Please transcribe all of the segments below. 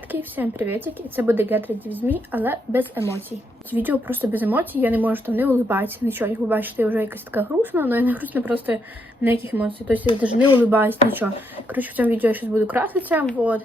Такі всім привітики. Це буде Get Ready але без емоцій. Це відео просто без емоцій, я не можу там не улибатися, нічого. Як ви бачите, вже якась така грустна, але я не грустна просто ніяких емоцій. Тобто я навіть не улибаюсь, нічого. Коротше, в цьому відео я зараз буду краситися, вот,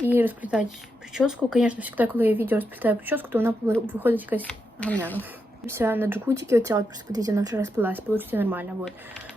і розплітати прическу. Звісно, завжди, коли я відео розплітаю прическу, то вона виходить якась гамняна. Вся на джакутике оця, от просто подивіться, вона вже розпилась, получиться нормально, вот.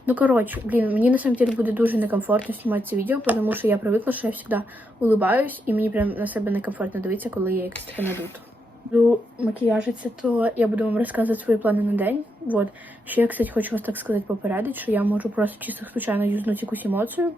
Ну, коротше, блін, мені на самом деле буде дуже некомфортно знімати це відео, тому що я привикла, що я завжди улыбаюсь, і мені прям на себе некомфортно дивитися, коли я якась така надута. Буду макіяжитися, то я буду вам розказувати свої плани на день. Вот. Ще я, кстати, хочу вас так сказати попередити, що я можу просто чисто случайно юзнути якусь емоцію,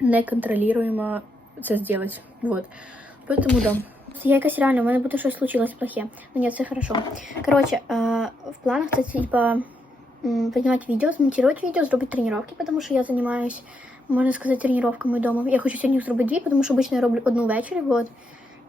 неконтролюємо це зробити. Вот. Поэтому да. Я якась реально, у мене буде щось случилось плохе. Ну ні, все хорошо. Коротше, е, в планах це типа м, піднімати відео, змонтувати відео, зробити тренування, тому що я займаюсь, можна сказати, тренуваннями вдома. Я хочу сьогодні зробити дві, тому що обично я роблю одну ввечері, вот.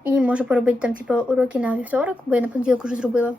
І можу поробити там, типа, уроки на вівторок, бо я на понеділок вже зробила.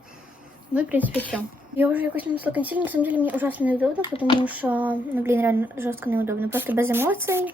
Ну і в принципі все. Я вже якось нанесла консилер, на самом деле мені ужасно неудобно, тому що, ну блін, реально жорстко неудобно. Просто без емоцій.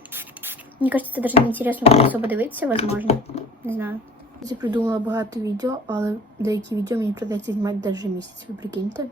Мені кажется, це даже не інтересно буде особо дивитися, возможно. Не знаю. Я придумала багато відео, але деякі відео мені придеться знімати навіть місяць, ви прикиньте.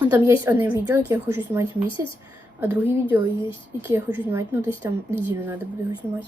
Ну, Там є одне відео, яке я хочу знімати місяць, а друге відео є, яке я хочу знімати, ну десь там неділю треба буде його знімати.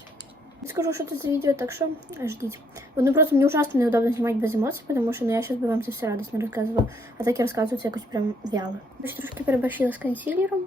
Скажу, що це за відео, так що ждіть. Ну просто мені ужасно неудобно знімати без емоцій, тому що ну, я зараз би вам все радісно розказувала, а так я це якось прям вяло. Я трошки переборщила з консилером.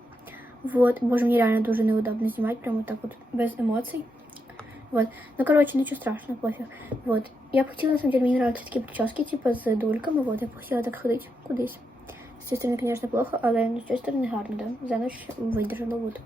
Вот, боже, мені реально дуже неудобно знімати прямо так от без емоцій. Вот. Ну, короче, ничего страшного, пофиг. Вот. Я б хотіла, на самом деле, мені нравятся такі прически, типа з дульками, вот, я б хотіла так ходити кудись. З цієї сторони, конечно, плохо, але з цієї сторони гарно, да. За ніч видержала, вот.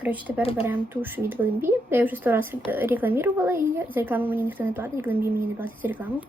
Короче, тепер беремо туш від Glambi. Я вже сто раз рекламувала її. За рекламу мені ніхто не платить, Glambi мені не платить за рекламу.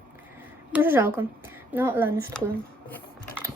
Дуже жалко. Ну, ладно, шуткую.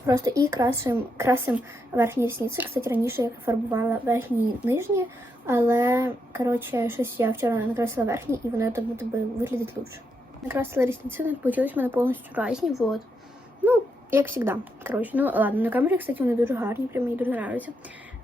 Просто і красим, красим верхні рісниці. Кстати, раніше я фарбувала верхні і нижні, але коротше, щось я вчора накрасила верхні, і воно так будто би виглядить лучше. Накрасила рісниці, не получилось в мене повністю різні, вот. Ну, як завжди. Коротше, ну ладно, на камері, кстати, вони дуже гарні, прям мені дуже подобаються.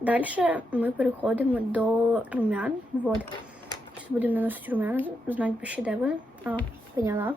Далі ми переходимо до румян. Вот. Зараз будемо наносити румяна, знати би ще де вони. А, поняла.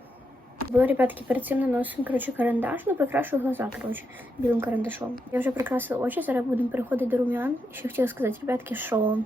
Бо, ребятки, перед цим наносимо коротше, карандаш, ну прикрашую глаза, коротше, білим карандашом. Я вже прикрасила очі, зараз будемо переходити до румян. Ще хотіла сказати, ребятки, що ну,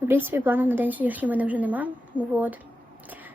в принципі планів на день сьогодні в мене вже нема. Вот.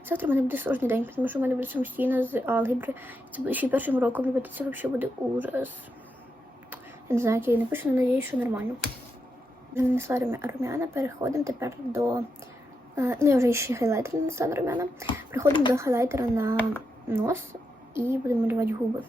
Завтра в мене буде сложний день, тому що в мене буде самостійно з алгебри. Це буде ще першим роком робити, це взагалі буде ужас. Я не знаю, як я її напишу, але надіюсь, що нормально. Вже нанесла румяна, переходимо тепер до. е, Ну, я вже ще хайлайтер нанесла на румяна. Переходимо до хайлайтера на нос і будемо малювати губи.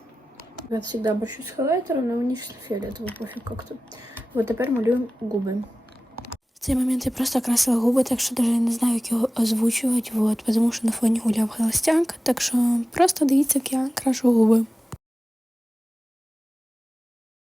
Я завжди борщу з хайлайтером, але мені чесно фіолетово пофіг як-то. Вот тепер малюємо губи. В цей момент я просто красила губи, так що навіть не знаю, як його озвучувати, вот, тому що на фоні гуляв холостяк, так що просто дивіться, як я крашу губи.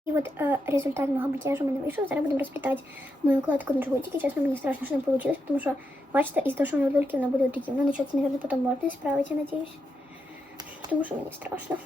І от е, результат мого макіяжу у мене вийшов. Зараз будемо розплітати мою укладку на джгутики. Чесно, мені страшно, що не вийшло, тому що, бачите, із того, що мене дольки, вона буде такі. Ну, нічого, це, мабуть, потім можна справити, я надіюсь. Тому що мені страшно.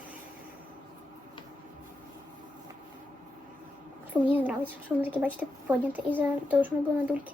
Фу, мені не подобається, що воно таке, бачите, подняте із-за того, що воно було на дульки.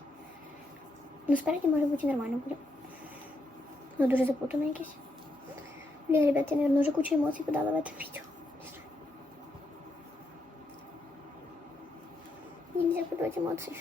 Ну, спереді, може бути, і нормально буде. Воно дуже запутано якесь. Блін, ребят, я, мабуть, вже кучу емоцій подала в этом відео. Нельзя подавать эмоции.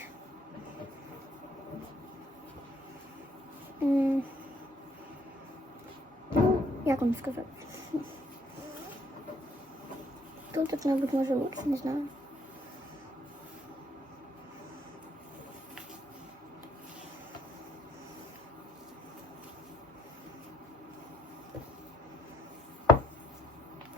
М. Ну, як вам сказати? Тут, тут, мабуть, може лучше, не знаю.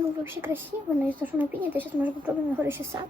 Ну, вообще красиво, но из-за того, что сейчас, может, попробуем его расчесать.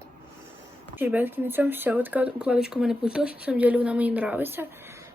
Ребятки, на цьому все. От така укладочка у мене вийшла. На самом деле вона мені подобається.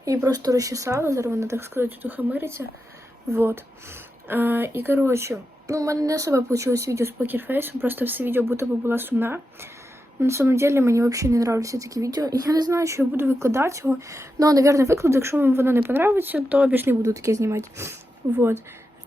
Її просто розчесала, зараз так сказати, тут химириться. Вот. А, і коротше, ну, у мене не особо вийшло відео з покерфейсом, просто все відео будто би була сумна. На самом деле мені взагалі не нравляться такі відео. Я не знаю, чи я буду викладати його. Ну, напевно, викладу, якщо вам воно не подобається, то більше не буду таке знімати. Вот.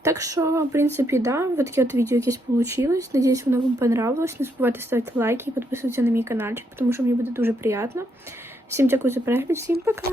Так що, в принципі, да, вот таке от відео якесь получилось. Надіюсь, воно вам понравилось. Не забувайте ставити лайки і підписуватися на мій каналчик, тому що мені буде дуже приємно. Всім дякую за перегляд, всім пока!